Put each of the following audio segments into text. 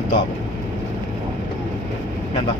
นตอบแม่นปะ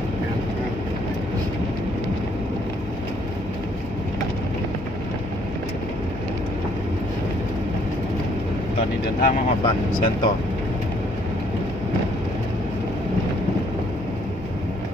ตอนนี้เดินทางมาฮอดบ้านแสนตอบ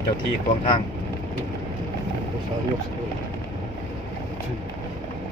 เจ้าที่ขวางทางผู้สาวยกสูง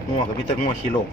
งัวกับมีแต่งัวขี้โลก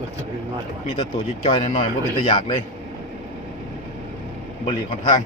ยกสูงน้อกว่ามีแต่ตัวยิ่จ้อยน้อยๆว่าเป็นตะอยากเลย บริของทาง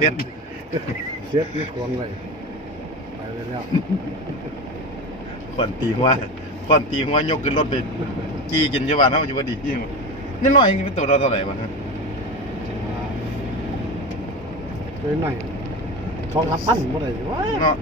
เฮ็ดเสียดนี่ควงเลยไปเลยแล้วขวัญตีหัวขวัญตีหัวยกขึ้นรถไปจี้กินยี่บ้านเฮาอยู่บ่ดีนี่นี่น้อยนี่เป็นตัวเราเท่าไหร่วะฮะเลยหน่อยทองละพันบ่ได้ว้าเนาะ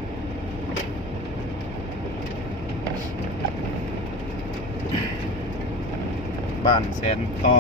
บ้านแสนต่อ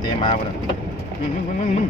เออเตมาบ่น่ะมึงมึงมึงมึง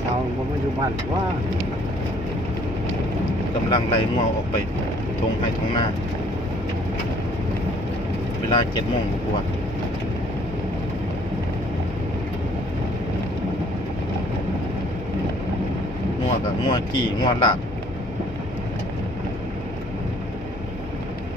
สาวบ่มาอยู่บ้านว่ากำลังไล่งัวออกไปทงให้ทงหน้า เวลาเจ็ดโมงกว่า งัวกับงัวกี่งัวลาบ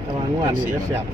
แต่ว่างัวนี่จะแสบ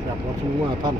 แสบกว่าชุมงัวท่าน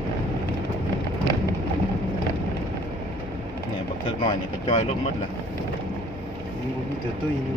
เนี่ยบักเทิกน้อยนี่ก็จอยลงหมดละมันบ่มีแต่ตุ้ยนี่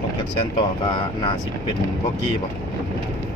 ออกจากแซนต่อก็นาสิเป็นพวกกี้ป่ะแ